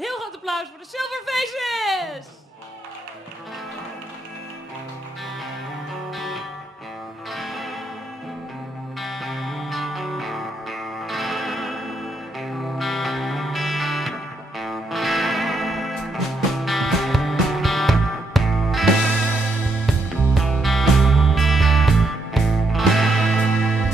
Heel groot applaus voor de Silver Faces!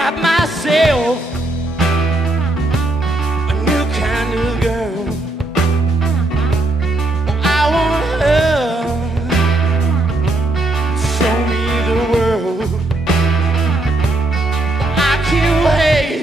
got myself a new kind of girl. Oh, I want her to show me the world. I can't wait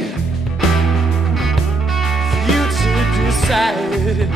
for you to decide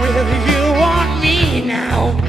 whether you want me now.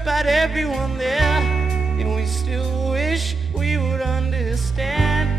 about everyone there, and we still wish we would understand.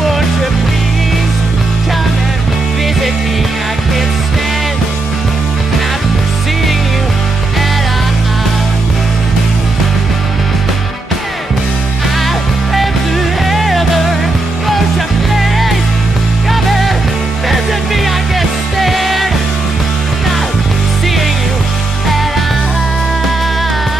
Would you please come and visit me?